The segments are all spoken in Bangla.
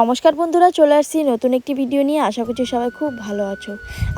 নমস্কার বন্ধুরা, চলে আসছি নতুন একটি ভিডিও নিয়ে। আশা করছি সবাই খুব ভালো আছো।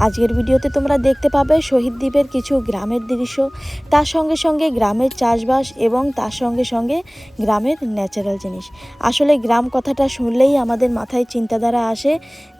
আজকের ভিডিওতে তোমরা দেখতে পাবে শহীদ দ্বীপের কিছু গ্রামের দৃশ্য। তার সঙ্গে সঙ্গে গ্রামের চাষবাস এবং তার সঙ্গে সঙ্গে গ্রামের ন্যাচারাল জিনিস। আসলে গ্রাম কথাটা শুনলেই আমাদের মাথায় চিন্তাধারা আসে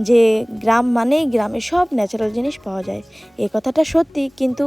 যে, গ্রাম মানেই গ্রামে সব ন্যাচারাল জিনিস পাওয়া যায়। এ কথাটা সত্যি, কিন্তু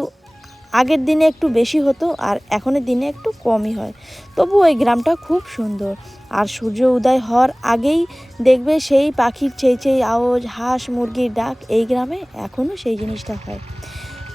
আগের দিনে একটু বেশি হতো আর এখনের দিনে একটু কমই হয়। তবু ওই গ্রামটা খুব সুন্দর। আর সূর্য উদয় হওয়ার আগেই দেখবে সেই পাখির চেয়ে চেয়ে আওয়াজ, হাঁস, মুরগির ডাক এই গ্রামে এখনও সেই জিনিসটা হয়।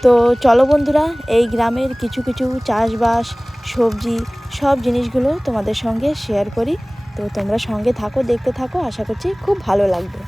তো চলো বন্ধুরা, এই গ্রামের কিছু কিছু চাষবাস, সবজি সব জিনিসগুলো তোমাদের সঙ্গে শেয়ার করি। তো তোমরা সঙ্গে থাকো, দেখতে থাকো, আশা করছি খুব ভালো লাগবে।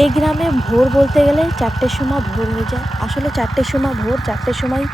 এই গ্রামে ভোর বলতে গেলে চারটের সময় ভোর হয়ে যায়। আসলে চারটের সময় ভোর, চারটের সময়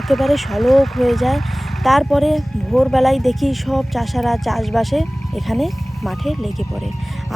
একেবারে সলক হয়ে যায়। তারপরে ভোরবেলায় দেখি সব চাষারা চাষবাসে এখানে মাঠে লেগে পড়ে।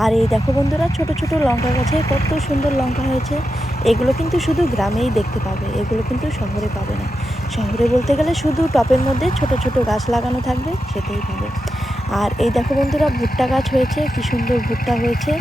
আর এই দেখো বন্ধুরা, ছোট ছোট লঙ্কা গাছে কত সুন্দর লঙ্কা হয়েছে। এগুলো কিন্তু শুধু গ্রামেই দেখতে পাবে, এগুলো কিন্তু শহরে পাবে না। শহরে বলতে গেলে শুধু টপের মধ্যে ছোট ছোট গাছ লাগানো থাকবে, সেটাই পাবে। আর এই দেখো বন্ধুরা, ভুট্টা গাছ হয়েছে, কি সুন্দর ভুট্টা হয়েছে।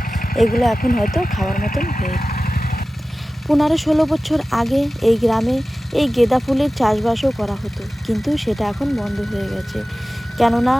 এগুলো এখন হয়তো খাওয়ার মতন হয়ে পনেরো ষোলো বছর আগে এই গ্রামে এই গেঁদা ফুলের চাষবাসও করা হতো, কিন্তু সেটা এখন বন্ধ হয়ে গেছে। কেননা,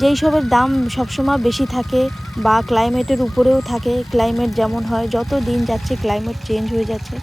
যেই সবের দাম সবসময় বেশি থাকে বা ক্লাইমেটের উপরেও থাকে, ক্লাইমেট যেমন হয়, যত দিন যাচ্ছে ক্লাইমেট চেঞ্জ হয়ে যাচ্ছে।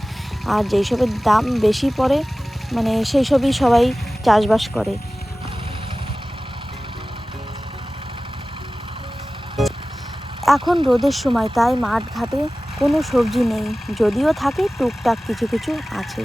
আর যেই সবের দাম বেশি পড়ে মানে সেই সবই সবাই চাষবাস করে। এখন রোদের সময়, তাই মাঠ ঘাটে কোনো সবজি নেই। যদিও থাকে, টুকটাক কিছু কিছু আছে।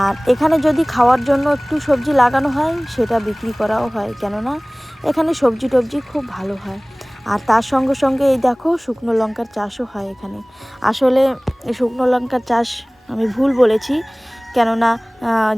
আর এখানে যদি খাওয়ার জন্য একটু সবজি লাগানো হয়, সেটা বিক্রি করাও হয়। কেননা, এখানে সবজি টবজি খুব ভালো হয়। আর তার সঙ্গে সঙ্গে এই দেখো, শুকনো লঙ্কার চাষও হয় এখানে। আসলে শুকনো লঙ্কার চাষ আমি ভুল বলেছি। কেননা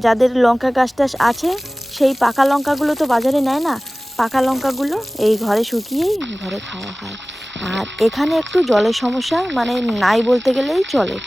যাদের লঙ্কা গাছ টাছ আছে, সেই পাকা লঙ্কাগুলো তো বাজারে নেয় না। পাকা লঙ্কাগুলো এই ঘরে শুকিয়েই ঘরে খাওয়া হয়। আর এখানে একটু জলের সমস্যা মানে নাই বলতে গেলেই চলে।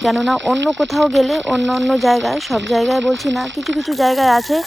কেননা অন্য কোথাও গেলে, অন্য অন্য জায়গায়, সব জায়গায় বলছি না, কিছু কিছু জায়গায় আছে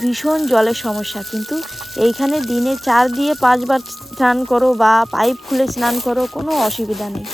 ভীষণ জলের সমস্যা। কিন্তু এইখানে দিনে চার দিয়ে পাঁচবার স্নান করো বা পাইপ খুলে স্নান করো, কোনো অসুবিধা নেই।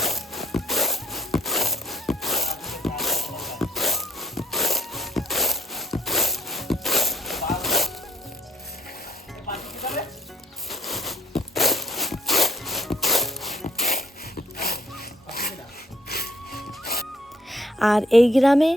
আর এই গ্রামে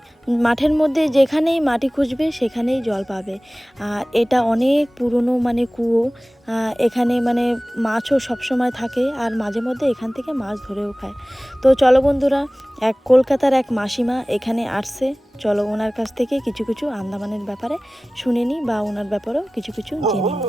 মাঠের মধ্যে যেখানেই মাটি খুঁজবে, সেখানেই জল পাবে। আর এটা অনেক পুরনো মানে কুয়ো এখানে মানে মাছও সবসময় থাকে আর মাঝে মধ্যে এখান থেকে মাছ ধরেও খায়। তো চলো বন্ধুরা, এক কলকাতার এক মাসিমা এখানে আসছে। চলো ওনার কাছ থেকে কিছু কিছু আন্দামানের ব্যাপারে শুনে নিই বা ওনার ব্যাপারেও কিছু কিছু জেনে নিই।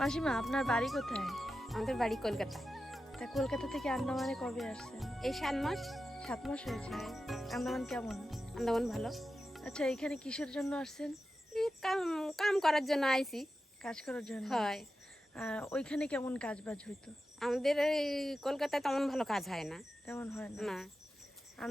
মাসিমা আপনার বাড়ি কোথায়? আমাদের বাড়ি কলকাতা। তা কলকাতা থেকে আন্দামানে কবে আসছেন? এই সাত মাস। সাত মাস হয়েছে। আন্দামান কেমন? আন্দামান ভালো। আচ্ছা এখানে কিসের জন্য আসছেন? কাম কাম করার জন্য আইছি। কাজ করার জন্য? হয়। ওইখানে কেমন কাজ বাজ হইতো? আমাদের এই কলকাতায় তেমন ভালো কাজ হয় না। তেমন হয় না? না।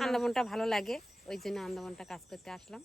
আন্দামানটা ভালো লাগে ওই জন্য আন্দামানটা কাজ করতে আসলাম।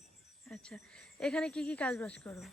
আচ্ছা এখানে কি কি কাজ বাজ করো?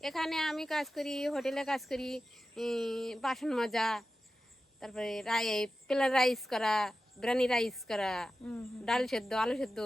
এখানে আমি কাজ করি হোটেলে কাজ করি বাসন মাজা তারপরে রাই প্লেন রাইস করা বিরিয়ানি রাইস করা। ডাল সেদ্ধ আলু সেদ্ধ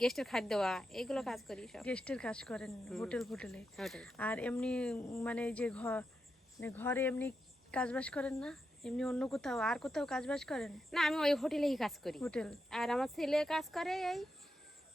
গেস্টের খাদ্য দেওয়া এগুলো কাজ করি সব। গেস্টের কাজ করেন হোটেল হোটেলে। হোটেল। আর এমনি মানে যে ঘর মানে ঘরে এমনি কাজবাজ করেন না? এমনি অন্য কোথাও আর কোথাও কাজবাজ করেন? না আমি ওই হোটেলেই কাজ করি। হোটেল। আর আমার ছেলে কাজ করে এই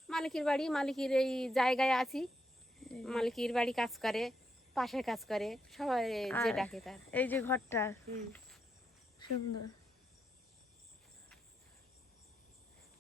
মালিকের বাড়ি মালিকের এই জায়গায় আছি। মালিকের বাড়ি কাজ করে। পাশে কাজ করে সবাই যে ডাকে তার। এই যে ঘরটা সুন্দর।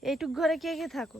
এইটুক ঘরে কে কে থাকো?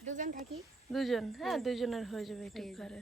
দুজন থাকি। দুজন? হ্যাঁ দুজনের হয়ে যাবে এইটুক ঘরে।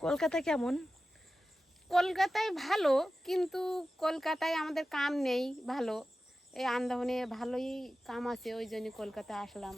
কলকাতা কেমন? কলকাতায় ভালো কিন্তু কলকাতায় আমাদের কাম নেই ভালো। এই আন্দামানে ভালোই কাম আছে ওই জন্য কলকাতা আসলাম।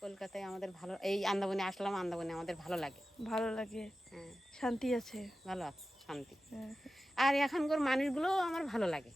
কলকাতায় আমাদের ভালো এই আন্দামানে আসলাম আন্দামানে আমাদের ভালো লাগে। ভালো লাগে। হ্যাঁ। শান্তি আছে। ভালো আছে শান্তি। হ্যাঁ। আর এখানকার মানুষগুলো আমার ভালো লাগে।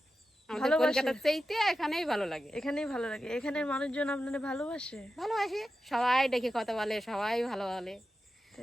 আমাদের ভালোবাসে? কলকাতার চাইতে এখানেই ভালো লাগে। এখানেই ভালো লাগে। এখানের মানুষজন আপনাদের ভালোবাসে? ভালোবাসে। সবাই ডেকে কথা বলে সবাই ভালো বলে।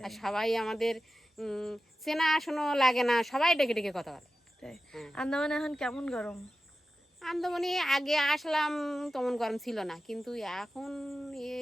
আর সবাই আমাদের চেনা শোনো লাগে না সবাই ডেকে ডেকে কথা বলে। হ্যাঁ। আন্দামানে এখন কেমন গরম? আন্দামানে আগে আসলাম তেমন গরম ছিল না কিন্তু এখন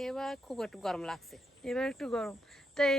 এবার খুব একটু গরম লাগছে। এবার একটু গরম। তাই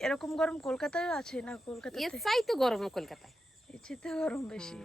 এরকম গরম কলকাতায়ও আছে না এর কলকাতাতে? চাই তো গরম কলকাতায়। ইচ্ছেতে গরম বেশি।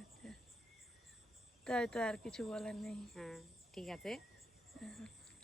আচ্ছা। তাই তো আর কিছু বলার নেই। হ্যাঁ ঠিক আছে।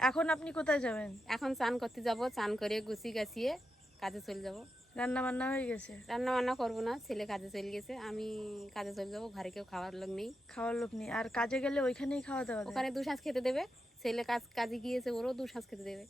এখন আপনি কোথায় যাবেন? এখন চান করতে যাব চান করে গুছি গাছিয়ে কাজে চলে যাব। রান্না বান্না হয়ে গেছে? রান্না বান্না করব না ছেলে কাজে চলে গেছে আমি কাজে চলে যাব ঘরে কেউ খাওয়ার লোক নেই। খাওয়ার লোক নেই আর কাজে গেলে ওইখানেই খাওয়া দাওয়া ওখানে দু শ্বাস খেতে দেবে ছেলে কাজ কাজে গিয়েছে ওরও দু শ্বাস খেতে দেবে।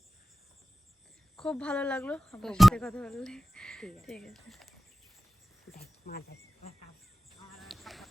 খুব ভালো লাগল আপনার সাথে কথা বললে ঠিক আছে। ঠিক।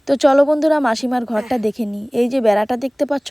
তো চলো বন্ধুরা মাসিমার ঘরটা দেখে নিই। এই যে বেড়াটা দেখতে পাচ্ছ,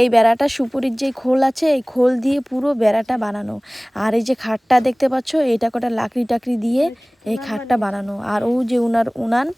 এই বেড়াটা সুপুরির যে খোল আছে, এই খোল দিয়ে পুরো বেড়াটা বানানো। আর এই যে খাটটা দেখতে পাচ্ছ এটা কটা লাকড়ি টাকড়ি দিয়ে এই খাটটা বানানো। আর ও যে উনার উনান,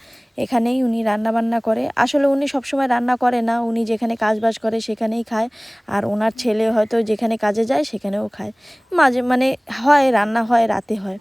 এখানেই উনি রান্না বান্না করে। আসলে উনি সবসময় রান্না করে না, উনি যেখানে কাজবাজ করে সেখানেই খায়। আর ওনার ছেলে হয়তো যেখানে কাজে যায়, সেখানেও খায়। মাঝে মানে হয়, রান্না হয়, রাতে হয়।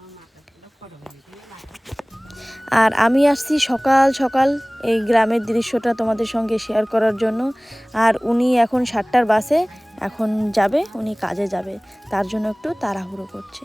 আর আমি আসছি সকাল সকাল এই গ্রামের দৃশ্যটা তোমাদের সঙ্গে শেয়ার করার জন্য। আর উনি এখন সাতটার বাসে, এখন যাবে, উনি কাজে যাবে। তার জন্য একটু তাড়াহুড়ো করছে।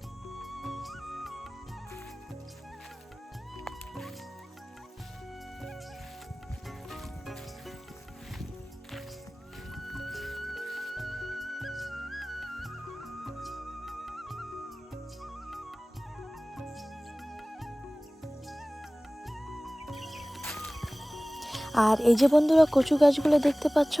আর এই যে বন্ধুরা কচু গাছগুলো দেখতে পাচ্ছ,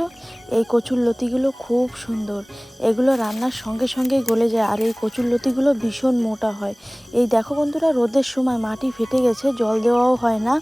এই কচুর লতিগুলো খুব সুন্দর। এগুলো রান্নার সঙ্গে সঙ্গে গলে যায় আর এই কচুর লতিগুলো ভীষণ মোটা হয়। এই দেখো বন্ধুরা, রোদের সময় মাটি ফেটে গেছে, জল দেওয়াও হয় না,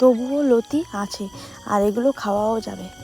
তবুও লতি আছে আর এগুলো খাওয়াও যাবে।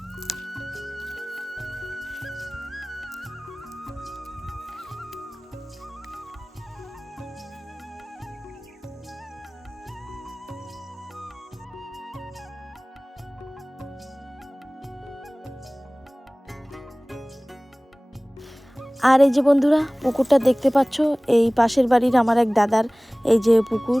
আর এই যে বন্ধুরা, পুকুরটা দেখতে পাচ্ছ? এই পাশের বাড়ির আমার এক দাদার এই যে পুকুর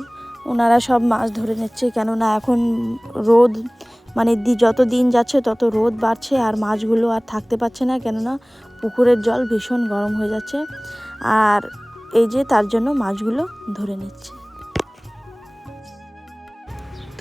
ওনারা সব মাছ ধরে নিচ্ছে, কেননা এখন রোদ মানে দি যত দিন যাচ্ছে তত রোদ বাড়ছে আর মাছগুলো আর থাকতে পারছে না, কেননা পুকুরের জল ভীষণ গরম হয়ে যাচ্ছে। আর এই যে তার জন্য মাছগুলো ধরে নিচ্ছে।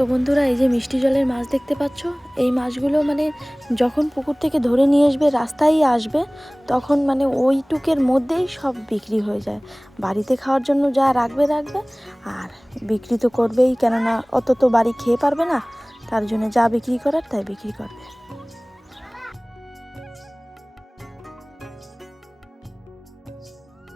তো বন্ধুরা, এই যে মিষ্টি জলের মাছ দেখতে পাচ্ছ? এই মাছগুলো মানে যখন পুকুর থেকে ধরে নিয়ে আসবে, রাস্তায় আসবে, তখন মানে ওইটুকের মধ্যেই সব বিক্রি হয়ে যায়। বাড়িতে খাওয়ার জন্য যা রাখবে রাখবে, আর বিক্রি তো করবেই। কেননা অত তো বাড়ি খেয়ে পারবে না, তার জন্য যা বিক্রি করার, তাই বিক্রি করবে।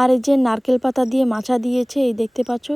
আর এই যে নারকেল পাতা দিয়ে মাচা দিয়েছে, এই দেখতে পাচ্ছ?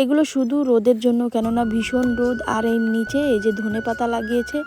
এগুলো শুধু রোদের জন্য, কেননা ভীষণ রোদ। আর এই নিচে এই যে ধনে পাতা লাগিয়েছে,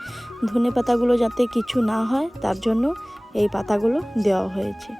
ধনে পাতাগুলো যাতে কিছু না হয়, তার জন্য এই পাতাগুলো দেওয়া হয়েছে।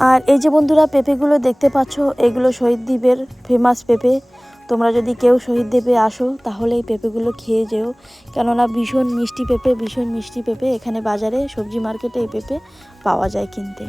আর এই যে বন্ধুরা পেঁপেগুলো দেখতে পাচ্ছ, এগুলো শহীদ দ্বীপের ফেমাস পেঁপে। তোমরা যদি কেউ শহীদ দ্বীপে আসো, তাহলে এই পেঁপেগুলো খেয়ে যেও। কেননা ভীষণ মিষ্টি পেঁপে, ভীষণ মিষ্টি পেঁপে। এখানে বাজারে সবজি মার্কেটে এই পেঁপে পাওয়া যায় কিনতে।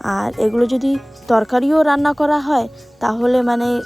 আর এগুলো যদি তরকারিও রান্না করা হয়, তাহলে মানে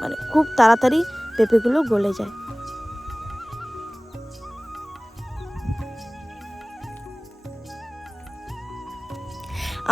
মানে খুব তাড়াতাড়ি পেঁপেগুলো গলে যায়।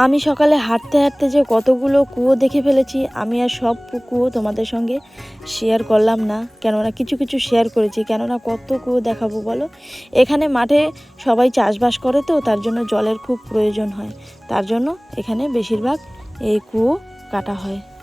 আমি সকালে হাঁটতে হাঁটতে যে কতগুলো কুয়ো দেখে ফেলেছি, আমি আর সব কুয়ো তোমাদের সঙ্গে শেয়ার করলাম না। কেননা কিছু কিছু শেয়ার করেছি, কেননা কত কুয়ো দেখাবো বলো? এখানে মাঠে সবাই চাষবাস করে তো, তার জন্য জলের খুব প্রয়োজন হয়। তার জন্য এখানে বেশিরভাগ এই কুয়ো কাটা হয়।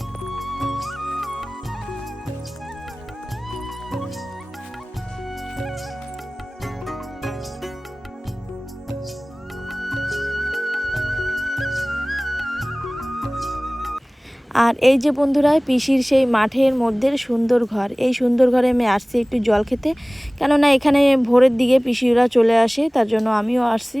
আর এই যে বন্ধুরা, পিসির সেই মাঠের মধ্যে সুন্দর ঘর। এই সুন্দর ঘরে আমি আসছি একটু জল খেতে। কেননা এখানে ভোরের দিকে পিসিরা চলে আসে, তার জন্য আমিও আসছি।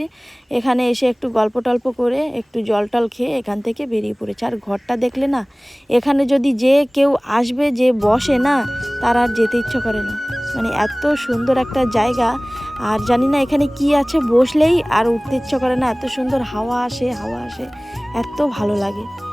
এখানে এসে একটু গল্প টল্প করে একটু জল টল খেয়ে এখান থেকে বেরিয়ে পড়েছে। আর ঘরটা দেখলে না, এখানে যদি যে কেউ আসবে, যে বসে না, তার আর যেতে ইচ্ছা করে না। মানে এত সুন্দর একটা জায়গা। আর জানি না এখানে কি আছে, বসলেই আর উঠতে ইচ্ছা করে না। এত সুন্দর হাওয়া আসে হাওয়া আসে। এত ভালো লাগে।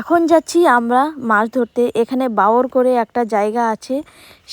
এখন যাচ্ছি আমরা মাছ ধরতে। এখানে বাওর করে একটা জায়গা আছে।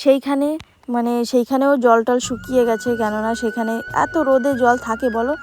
সেইখানে মানে সেইখানেও জল টল শুকিয়ে গেছে কেননা সেখানে এত রোদে জল থাকে বলো?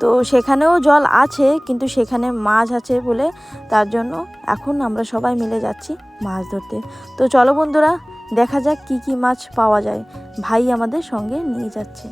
তো সেখানেও জল আছে, কিন্তু সেখানে মাছ আছে বলে তার জন্য এখন আমরা সবাই মিলে যাচ্ছি মাছ ধরতে। তো চলো বন্ধুরা, দেখা যাক কি কি মাছ পাওয়া যায়। ভাই আমাদের সঙ্গে নিয়ে যাচ্ছে।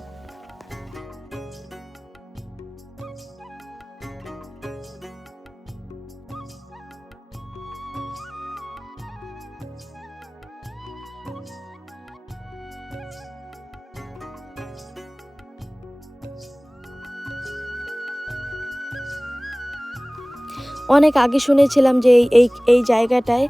অনেক আগে শুনেছিলাম যে এই এই জায়গাটায়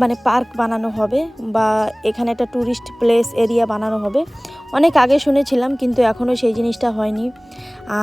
মানে পার্ক বানানো হবে বা এখানে একটা ট্যুরিস্ট প্লেস এরিয়া বানানো হবে। অনেক আগে শুনেছিলাম কিন্তু এখনও সেই জিনিসটা হয়নি।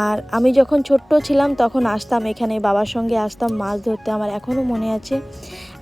আর আমি যখন ছোট্ট ছিলাম তখন আসতাম এখানে, বাবার সঙ্গে আসতাম, মাছ ধরতে আমার এখনও মনে আছে।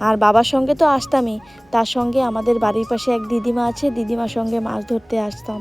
আর বাবার সঙ্গে তো আসতামই, তার সঙ্গে আমাদের বাড়ির পাশে এক দিদিমা আছে, দিদিমার সঙ্গে মাছ ধরতে আসতাম।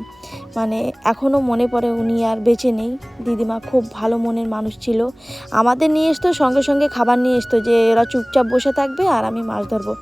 মানে এখনও মনে পড়ে উনি আর বেঁচে নেই। দিদিমা খুব ভালো মনের মানুষ ছিল। আমাদের নিয়ে আসতো সঙ্গে সঙ্গে খাবার নিয়ে আসতো যে এরা চুপচাপ বসে থাকবে আর আমি মাছ ধরবো।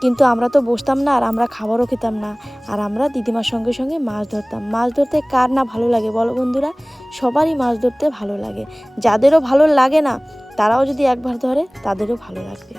কিন্তু আমরা তো বসতাম না আর আমরা খাবারও খেতাম না। আর আমরা দিদিমার সঙ্গে সঙ্গে মাছ ধরতাম। মাছ ধরতে কার না ভালো লাগে বলো বন্ধুরা? সবারই মাছ ধরতে ভালো লাগে। যাদেরও ভালো লাগে না, তারাও যদি একবার ধরে, তাদেরও ভালো লাগবে।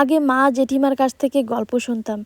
আগে মা জেঠিমার কাছ থেকে গল্প শুনতাম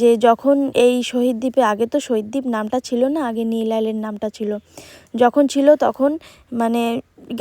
যে যখন এই শহীদ দ্বীপে, আগে তো শহীদ দ্বীপ নামটা ছিল না, আগে নীল আইল্যান্ড নামটা ছিল। যখন ছিল তখন মানে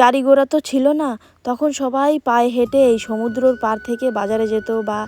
গাড়ি ঘোড়া তো ছিল না, তখন সবাই পায়ে হেঁটে এই সমুদ্রর পার থেকে বাজারে যেত বা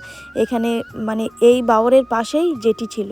এখানে মানে এই বাওরের পাশেই জেটি ছিল।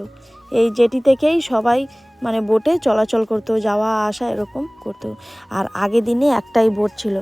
এই জেটি থেকেই সবাই মানে বোটে চলাচল করতো, যাওয়া, আসা এরকম করতো। আর আগে দিনে একটাই বোট ছিল।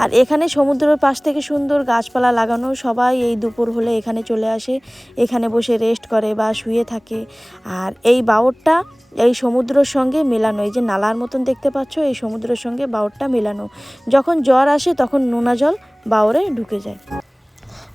আর এখানে সমুদ্রের পাশ থেকে সুন্দর গাছপালা লাগানো, সবাই এই দুপুর হলে এখানে চলে আসে। এখানে বসে রেস্ট করে বা শুয়ে থাকে। আর এই বাউরটা এই সমুদ্রর সঙ্গে মেলানো, এই যে নালার মতন দেখতে পাচ্ছ, এই সমুদ্রের সঙ্গে বাউরটা মেলানো। যখন জ্বর আসে, তখন নোনা জল বাউরে ঢুকে যায়।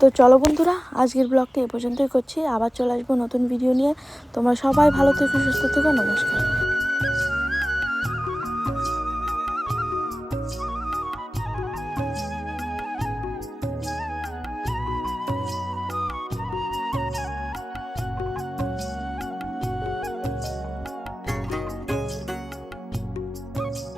তো চলো বন্ধুরা, আজকের ব্লগটা এ পর্যন্তই করছি। আবার চলে আসব নতুন ভিডিও নিয়ে। তোমরা সবাই ভালো থেকো, সুস্থ থেকো, নমস্কার।